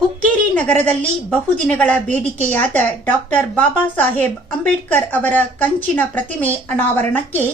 ಹುಕ್ಕೇರಿ ನಗರದಲ್ಲಿ ಬಹುದಿನಗಳ ಬೇಡಿಕೆಯಾದ ಡಾಕ್ಟರ್ ಬಾಬಾ ಸಾಹೇಬ್ ಅಂಬೇಡ್ಕರ್ ಅವರ ಕಂಚಿನ ಪ್ರತಿಮೆ ಅನಾವರಣಕ್ಕೆ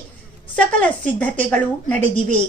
ಸಕಲ ಸಿದ್ಧತೆಗಳು ನಡೆದಿವೆ.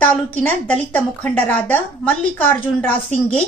ತಾಲೂಕಿನ ದಲಿತ ಮುಖಂಡರಾದ ಮಲ್ಲಿಕಾರ್ಜುನ್ ರಾಸಿಂಗೆ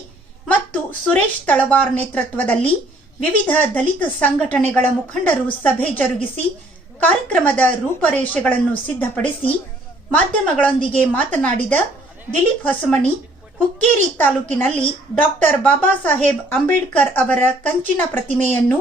ಮತ್ತು ಸುರೇಶ್ ತಳವಾರ್ ನೇತೃತ್ವದಲ್ಲಿ ವಿವಿಧ ದಲಿತ ಸಂಘಟನೆಗಳ ಮುಖಂಡರು ಸಭೆ ಜರುಗಿಸಿ ಕಾರ್ಯಕ್ರಮದ ರೂಪರೇಷೆಗಳನ್ನು ಸಿದ್ಧಪಡಿಸಿ ಮಾಧ್ಯಮಗಳೊಂದಿಗೆ ಮಾತನಾಡಿದ ದಿಲೀಪ್ ಹೊಸಮನಿ ಹುಕ್ಕೇರಿ ತಾಲೂಕಿನಲ್ಲಿ ಡಾಕ್ಟರ್ ಬಾಬಾ ಸಾಹೇಬ್ ಅಂಬೇಡ್ಕರ್ ಅವರ ಕಂಚಿನ ಪ್ರತಿಮೆಯನ್ನು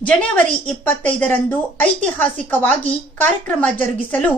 ಜನವರಿ ಇಪ್ಪತ್ತೈದರಂದು ಐತಿಹಾಸಿಕವಾಗಿ ಕಾರ್ಯಕ್ರಮ ಜರುಗಿಸಲು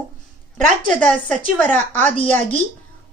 ರಾಜ್ಯದ ಸಚಿವರ ಆದಿಯಾಗಿ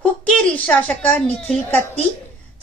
ಹುಕ್ಕೇರಿ ಶಾಸಕ ನಿಖಿಲ್ ಕತ್ತಿ,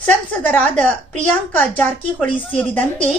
ಸಂಸದರಾದ ಪ್ರಿಯಾಂಕಾ ಜಾರಕಿಹೊಳಿ ಸೇರಿದಂತೆ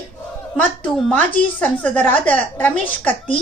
ಮತ್ತು ಮಾಜಿ ಸಂಸದರಾದ ರಮೇಶ್ ಕತ್ತಿ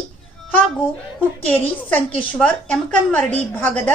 ಹಾಗೂ ಹುಕ್ಕೇರಿ ಸಂಕೇಶ್ವರ್ ಎಮಕನ್ಮರಡಿ ಭಾಗದ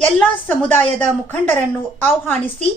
ಎಲ್ಲಾ ಸಮುದಾಯದ ಮುಖಂಡರನ್ನು ಆಹ್ವಾನಿಸಿ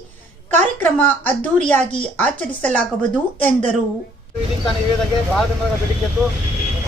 ಕಾರ್ಯಕ್ರಮ ಅದ್ದೂರಿಯಾಗಿ ಆಚರಿಸಲಾಗುವುದು ಎಂದರು.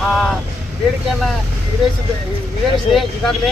ಆ ಬೇಡಿಕೆಯನ್ನು ಈಡೇರಿಸಿದ ಈಡೇರಿಸಿದೆ ಈಗಾಗಲೇ.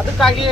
ಅದಕ್ಕಾಗಿ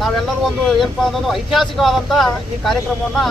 ನಾವೆಲ್ಲರೂ ಒಂದು ಏನಪ್ಪ ಒಂದು ಐತಿಹಾಸಿಕವಾದಂಥ ಈ ಕಾರ್ಯಕ್ರಮವನ್ನು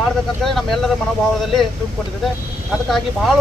ಮಾಡಬೇಕಂತೇಳಿ ನಮ್ಮೆಲ್ಲರ ಮನೋಭಾವದಲ್ಲಿ ತುಂಬಿಕೊಂಡಿದೆ ಅದಕ್ಕಾಗಿ ಭಾಳ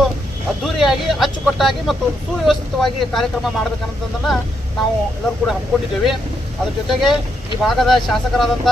ಅದ್ಧೂರಿಯಾಗಿ ಅಚ್ಚುಕಟ್ಟಾಗಿ ಮತ್ತು ಸುವ್ಯವಸ್ಥಿತವಾಗಿ ಕಾರ್ಯಕ್ರಮ ಮಾಡಬೇಕನ್ನೋದನ್ನು ನಾವು ಎಲ್ಲರೂ ಕೂಡ ಹಮ್ಮಿಕೊಂಡಿದ್ದೇವೆ. ಅದ್ರ ಜೊತೆಗೆ ಈ ಭಾಗದ ಶಾಸಕರಾದಂಥ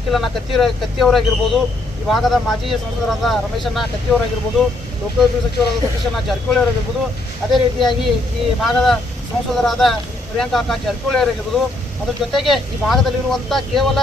ನಿಖಿಲನ ಕತ್ತಿ ಕತ್ತಿಯವರಾಗಿರ್ಬೋದು, ಈ ಭಾಗದ ಮಾಜಿ ಸಂಸದರಾದ ರಮೇಶಣ್ಣ ಕತ್ತಿಯವರಾಗಿರ್ಬೋದು ಲೋಕೋಪಯೋಗಿ ಸಚಿವರಾದ ಸತೀಶಣ್ಣ ಜಾರಕಿಹೊಳಿ ಅವರಾಗಿರ್ಬೋದು. ಅದೇ ರೀತಿಯಾಗಿ ಈ ಭಾಗದ ಸಂಸದರಾದ ಪ್ರಿಯಾಂಕಾ ಜಾರಕಿಹೊಳಿ ಅವರಾಗಿರ್ಬೋದು. ಅದ್ರ ಜೊತೆಗೆ ಈ ಭಾಗದಲ್ಲಿರುವಂಥ ಕೇವಲ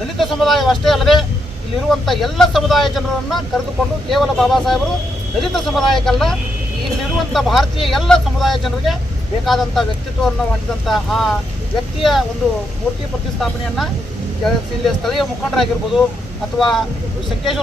ದಲಿತ ಸಮುದಾಯವಷ್ಟೇ ಅಲ್ಲದೆ ಇಲ್ಲಿರುವಂಥ ಎಲ್ಲ ಸಮುದಾಯ ಜನರನ್ನು ಕರೆದುಕೊಂಡು ಕೇವಲ ಬಾಬಾ ಸಾಹೇಬರು ದಲಿತ ಸಮುದಾಯಕ್ಕಲ್ಲ ಇಲ್ಲಿರುವಂಥ ಭಾರತೀಯ ಎಲ್ಲ ಸಮುದಾಯ ಜನರಿಗೆ ಬೇಕಾದಂಥ ವ್ಯಕ್ತಿತ್ವವನ್ನು ಹೊಂದಿದಂಥ ಆ ವ್ಯಕ್ತಿಯ ಒಂದು ಮೂರ್ತಿ ಪ್ರತಿಷ್ಠಾಪನೆಯನ್ನು ಇಲ್ಲಿ ಸ್ಥಳೀಯ ಮುಖಂಡರಾಗಿರ್ಬೋದು ಅಥವಾ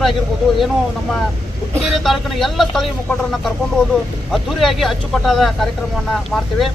ಆಗಿರ್ಬೋದು ಏನು ನಮ್ಮ ಹುಕ್ಕೇರಿ ತಾಲೂಕಿನ ಎಲ್ಲ ಸ್ಥಳೀಯ ಮುಖಂಡರನ್ನ ಕರ್ಕೊಂಡು ಒಂದು ಅದ್ದೂರಿಯಾಗಿ ಅಚ್ಚುಕಟ್ಟಾದ ಕಾರ್ಯಕ್ರಮವನ್ನ ಮಾಡ್ತೇವೆ.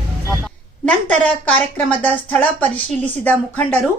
ನಂತರ ಕಾರ್ಯಕ್ರಮದ ಸ್ಥಳ ಪರಿಶೀಲಿಸಿದ ಮುಖಂಡರು,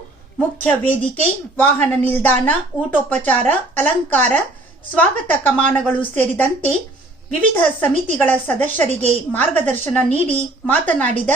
ಮುಖ್ಯ ವೇದಿಕೆ, ವಾಹನ ನಿಲ್ದಾಣ, ಊಟೋಪಚಾರ, ಅಲಂಕಾರ, ಸ್ವಾಗತ ಕಮಾನಗಳು ಸೇರಿದಂತೆ ವಿವಿಧ ಸಮಿತಿಗಳ ಸದಸ್ಯರಿಗೆ ಮಾರ್ಗದರ್ಶನ ನೀಡಿ ಮಾತನಾಡಿದ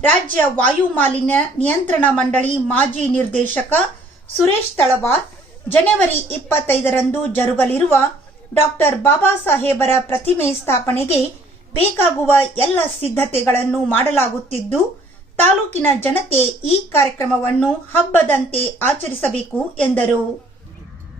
ರಾಜ್ಯ ವಾಯು ಮಾಲಿನ್ಯ ನಿಯಂತ್ರಣ ಮಂಡಳಿ ಮಾಜಿ ನಿರ್ದೇಶಕ ಸುರೇಶ್ ತಳವಾರ್ ಜನವರಿ ಇಪ್ಪತ್ತೈದರಂದು ಜರುಗಲಿರುವ ಡಾಕ್ಟರ್ ಬಾಬಾ ಸಾಹೇಬರ ಪ್ರತಿಮೆ ಸ್ಥಾಪನೆಗೆ ಬೇಕಾಗುವ ಎಲ್ಲ ಸಿದ್ಧತೆಗಳನ್ನು ಮಾಡಲಾಗುತ್ತಿದ್ದು, ತಾಲೂಕಿನ ಜನತೆ ಈ ಕಾರ್ಯಕ್ರಮವನ್ನು ಹಬ್ಬದಂತೆ ಆಚರಿಸಬೇಕು ಎಂದರು.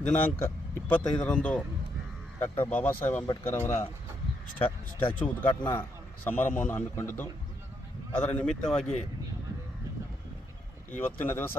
ದಿನಾಂಕ ಇಪ್ಪತ್ತೈದರಂದು ಡಾಕ್ಟರ್ ಬಾಬಾ ಸಾಹೇಬ್ ಅಂಬೇಡ್ಕರ್ ಅವರ ಸ್ಟ್ಯಾಚು ಉದ್ಘಾಟನಾ ಸಮಾರಂಭವನ್ನು ಹಮ್ಮಿಕೊಂಡಿದ್ದು, ಅದರ ನಿಮಿತ್ತವಾಗಿ ಇವತ್ತಿನ ದಿವಸ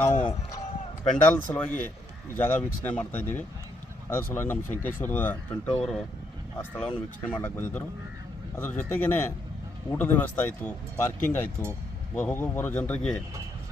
ನಾವು ಪೆಂಡಾಲ್ ಸಲುವಾಗಿ ಈ ಜಾಗ ವೀಕ್ಷಣೆ ಮಾಡ್ತಾ ಇದ್ದೀವಿ. ಅದರ ಸಲುವಾಗಿ ನಮ್ಮ ಶಂಕೇಶ್ವರದ ಪೆಂಟೋ ಅವರು ಆ ಸ್ಥಳವನ್ನು ವೀಕ್ಷಣೆ ಮಾಡಕ್ಕೆ ಬಂದಿದ್ದರು. ಅದರ ಜೊತೆಗೇ ಊಟದ ವ್ಯವಸ್ಥೆ ಆಯಿತು ಪಾರ್ಕಿಂಗ್ ಆಯಿತು ಹೋಗೋ ಬರೋ ಜನರಿಗೆ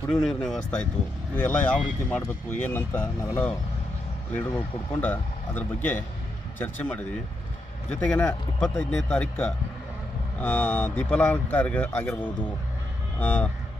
ಕುಡಿಯುವ ನೀರಿನ ವ್ಯವಸ್ಥೆ ಆಯಿತು. ಇವೆಲ್ಲ ಯಾವ ರೀತಿ ಮಾಡಬೇಕು, ಏನಂತ ನಾವೆಲ್ಲ ಲೀಡರ್ಗಳು ಕೊಡ್ಕೊಂಡು ಅದ್ರ ಬಗ್ಗೆ ಚರ್ಚೆ ಮಾಡಿದ್ವಿ ಜೊತೆಗೇನೆ ಇಪ್ಪತ್ತೈದನೇ ತಾರೀಕು ದೀಪಾಲಂಕಾರ ಆಗಿರ್ಬೋದು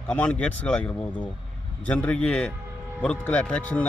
ಕಮಾಂಡ್ ಗೇಟ್ಸ್ಗಳಾಗಿರ್ಬೋದು, ಜನರಿಗೆ ಬರುತ್ತಲೇ ಅಟ್ರಾಕ್ಷನ್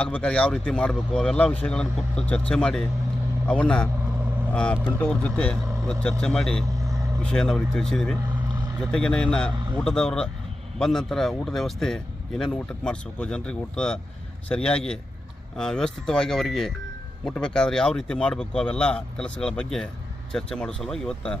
ಆಗಬೇಕಾದ್ರೆ ಯಾವ ರೀತಿ ಮಾಡಬೇಕು, ಅವೆಲ್ಲ ವಿಷಯಗಳನ್ನು ಕುರಿತು ಚರ್ಚೆ ಮಾಡಿ, ಅವನ್ನು ಪಿಂಟೋವ್ರ ಜೊತೆ ಇವತ್ತು ಚರ್ಚೆ ಮಾಡಿ ವಿಷಯನ ಅವ್ರಿಗೆ ತಿಳಿಸಿದ್ದೀವಿ ಜೊತೆಗೆ ಇನ್ನು ಊಟದವ್ರ ಬಂದ ನಂತರ ಊಟದ ವ್ಯವಸ್ಥೆ ಏನೇನು ಊಟಕ್ಕೆ ಮಾಡಿಸ್ಬೇಕು, ಜನರಿಗೆ ಊಟ ಸರಿಯಾಗಿ ವ್ಯವಸ್ಥಿತವಾಗಿ ಅವರಿಗೆ ಮುಟ್ಟಬೇಕಾದ್ರೆ ಯಾವ ರೀತಿ ಮಾಡಬೇಕು, ಅವೆಲ್ಲ ಕೆಲಸಗಳ ಬಗ್ಗೆ ಚರ್ಚೆ ಮಾಡೋ ಸಲುವಾಗಿ ಇವತ್ತು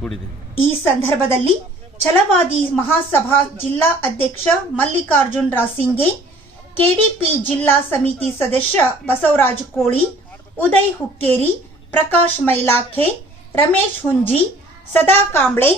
ಕೂಡಿದ್ದೀವಿ. ಈ ಸಂದರ್ಭದಲ್ಲಿ ಛಲವಾದಿ ಮಹಾಸಭಾ ಜಿಲ್ಲಾ ಅಧ್ಯಕ್ಷ ಮಲ್ಲಿಕಾರ್ಜುನ್ ರಾಸಿಂಗೆ, ಕೆಡಿಪಿ ಜಿಲ್ಲಾ ಸಮಿತಿ ಸದಸ್ಯ ಬಸವರಾಜ್ ಕೋಳಿ, ಉದಯ್ ಹುಕ್ಕೇರಿ, ಪ್ರಕಾಶ್ ಮೈಲಾಖೆ, ರಮೇಶ್ ಹುಂಜಿ, ಸದಾ ಕಾಂಬ್ಳೆ,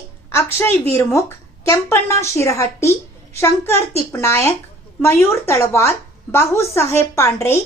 ಅಕ್ಷಯ್ ವೀರ್ಮುಖ್, ಕೆಂಪಣ್ಣ ಶಿರಹಟ್ಟಿ, ಶಂಕರ್ ತಿಪ್ನಾಯಕ್ ಮಯೂರ್ ತಳವಾರ್, ಬಾಹು ಸಾಹೇಬ್ ಪಾಂಡ್ರೆ,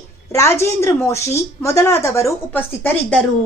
ರಾಜೇಂದ್ರ ಮೋಶಿ ಮೊದಲಾದವರು ಉಪಸ್ಥಿತರಿದ್ದರು.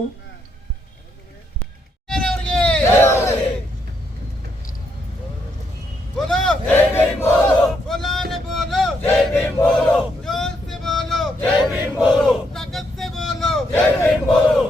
बोलो जय भीम बोलो बोला रे बोलो जय भीम बोलो जोर से बोलो जय भीम बोलो ताकत से बोलो जय भीम बोलो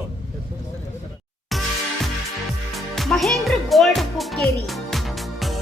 ಮಹೇಂದ್ರ ಗೋಲ್ಡ್ ಹುಕ್ಕೇರಿ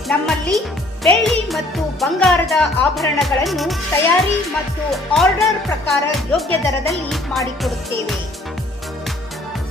ನಮ್ಮಲ್ಲಿ ಬೆಳ್ಳಿ ಮತ್ತು ಬಂಗಾರದ ಆಭರಣಗಳನ್ನು ತಯಾರಿ ಮತ್ತು ಆರ್ಡರ್ ಪ್ರಕಾರ ಯೋಗ್ಯ ದರದಲ್ಲಿ ಮಾಡಿಕೊಡುತ್ತೇವೆ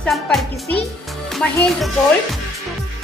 ಸಂಪರ್ಕಿಸಿ ಮಹೇಂದ್ರ ಗೋಲ್ಡ್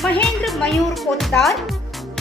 ಮಹೇಂದ್ರ ಮಯೂರ್ ಪೋತ್ತಾರ್